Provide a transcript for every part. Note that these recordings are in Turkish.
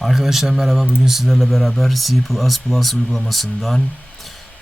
Arkadaşlar merhaba. Bugün sizlerle beraber C++ uygulamasından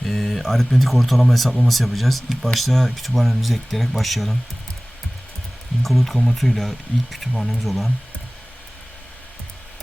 e, aritmetik ortalama hesaplaması yapacağız. İlk başta kütüphanemizi ekleyerek başlayalım. Include komutuyla ilk kütüphanemiz olan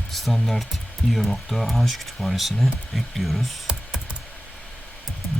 standart io.h kütüphanesini ekliyoruz.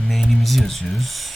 Main'imizi yazıyoruz.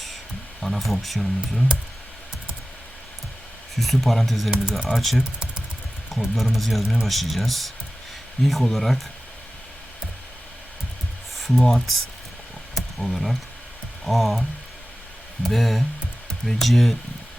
Ana fonksiyonumuzu. Süslü parantezlerimizi açıp kodlarımızı yazmaya başlayacağız. İlk olarak float olarak A, B ve C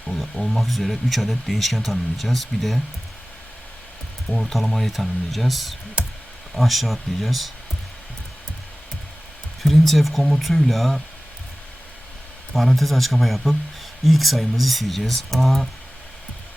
ol- olmak üzere 3 adet değişken tanımlayacağız. Bir de ortalamayı tanımlayacağız. Aşağı atlayacağız. printf komutuyla parantez aç kapa yapıp ilk sayımızı isteyeceğiz. A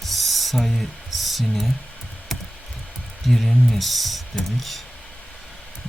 sayısını giriniz dedik.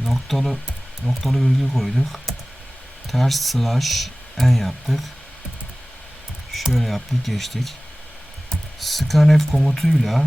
Noktalı noktalı virgül koyduk. Ters slash n yaptık. Şöyle yaptık geçtik. Scanf komutuyla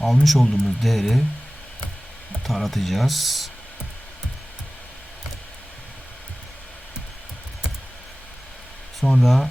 almış olduğumuz değeri taratacağız. Sonra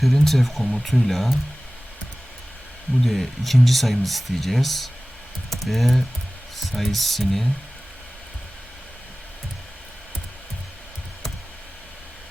printf komutuyla bu da ikinci sayımızı isteyeceğiz. Ve sayısını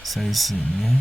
sayısını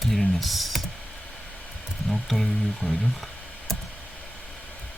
giriniz. Noktalı virgül koyduk.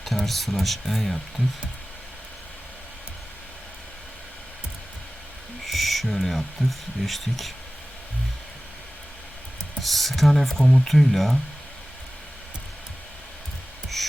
Ters slash n yaptık. Şöyle yaptık. Geçtik. Scanf komutuyla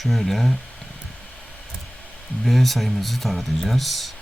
şöyle B sayımızı taratacağız.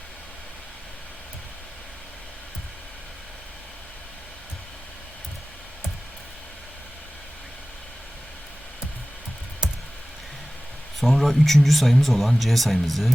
Sonra üçüncü sayımız olan C sayımızı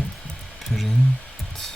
print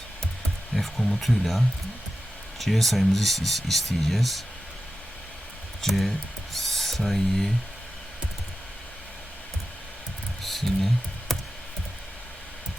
F komutuyla C sayımızı is- isteyeceğiz. C sayı sini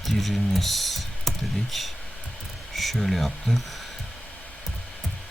giriniz dedik. Şöyle yaptık.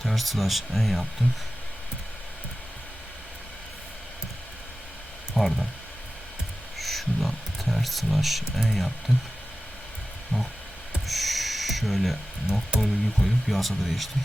Ters slash n yaptık. Pardon. Şuradan ters slash n yaptık. Nok şöyle nokta virgül koyup piyasada değiştik.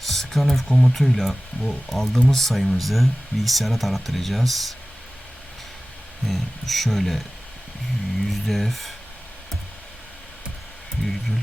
Scanf komutuyla bu aldığımız sayımızı bilgisayara tarattıracağız. Şöyle yüzde f virgül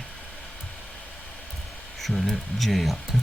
şöyle c yaptık.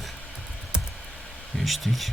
Geçtik.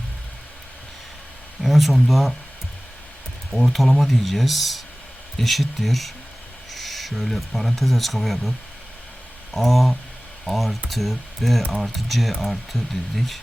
En sonda ortalama diyeceğiz. Eşittir. Şöyle parantez aç kapa yapıp a artı b artı c artı dedik.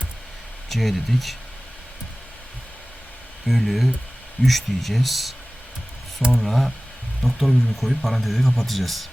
c dedik. Bölü 3 diyeceğiz. Sonra noktalı virgül koyup parantezi kapatacağız.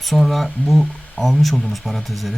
Sonra bu almış olduğumuz parantezleri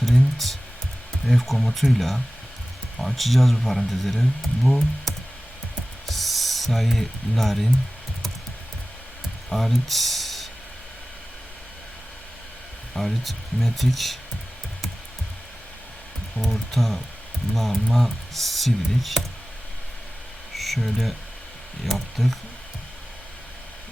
print f komutuyla açacağız bu parantezleri. Bu sayıların arit aritmetik ortalama sildik. Şöyle yaptık.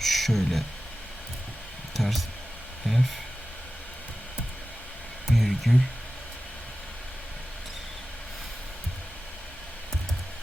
Şöyle ters f virgül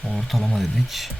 ortalama dedik.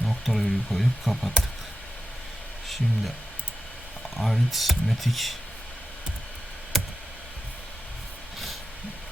Noktalı virgül koyup kapattık. Şimdi aritmetik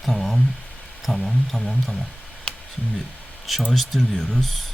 tamam tamam tamam tamam şimdi çalıştır diyoruz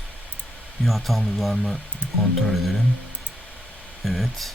bir hatamız var mı kontrol edelim. Evet.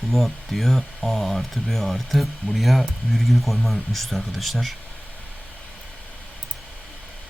Float diyor. A artı b artı. Buraya virgül koymayı unutmuşuz arkadaşlar.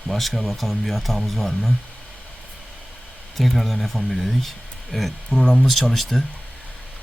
Başka bakalım bir hatamız var mı? Tekrardan F11 dedik. Evet programımız çalıştı.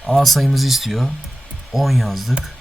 A sayımızı istiyor. 10 yazdık.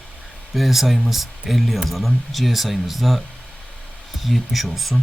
B sayımız 50 yazalım. C sayımız da 70 olsun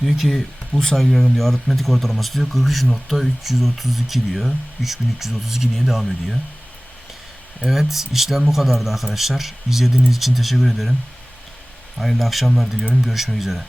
Diyor ki bu sayıların diyor aritmetik ortalaması diyor 43.332 diyor. 3332 diye devam ediyor. Evet işlem bu kadardı arkadaşlar. İzlediğiniz için teşekkür ederim. Hayırlı akşamlar diliyorum. Görüşmek üzere.